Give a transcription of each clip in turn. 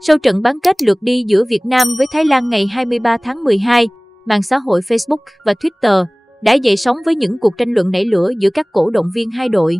Sau trận bán kết lượt đi giữa Việt Nam với Thái Lan ngày 23 tháng 12, mạng xã hội Facebook và Twitter đã dậy sóng với những cuộc tranh luận nảy lửa giữa các cổ động viên hai đội.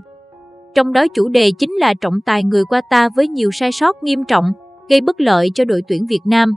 Trong đó chủ đề chính là trọng tài người Qatar với nhiều sai sót nghiêm trọng, gây bất lợi cho đội tuyển Việt Nam.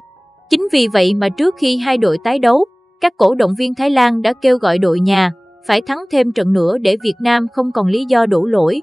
Chính vì vậy mà trước khi hai đội tái đấu, các cổ động viên Thái Lan đã kêu gọi đội nhà phải thắng thêm trận nữa để Việt Nam không còn lý do đổ lỗi.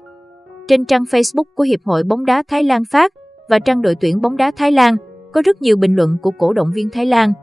Trên trang Facebook của Hiệp hội bóng đá Thái Lan phát và trang đội tuyển bóng đá Thái Lan có rất nhiều bình luận của cổ động viên Thái Lan.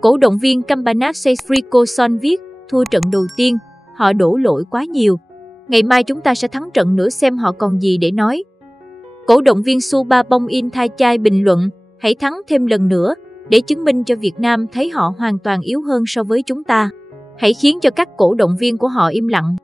Cổ động viên Kambanat Seyfrikoson viết, thua trận đầu tiên, họ đổ lỗi quá nhiều. Ngày mai chúng ta sẽ thắng trận nữa xem họ còn gì để nói. Cổ động viên Suba Bong In Thai Chai bình luận, hãy thắng thêm lần nữa, để chứng minh cho Việt Nam thấy họ hoàn toàn yếu hơn so với chúng ta. Hãy khiến cho các cổ động viên của họ im lặng.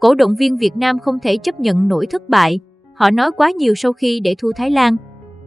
Cổ động viên Việt Nam không thể chấp nhận nổi thất bại. Họ nói quá nhiều sau khi để thua Thái Lan.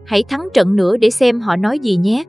Hãy thắng trận nữa để xem họ nói gì nhé.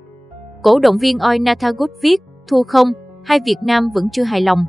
Cổ động viên Oi Nathagut viết, thua không, hai Việt Nam vẫn chưa hài lòng.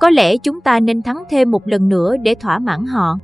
Có lẽ chúng ta nên thắng thêm một lần nữa để thỏa mãn họ.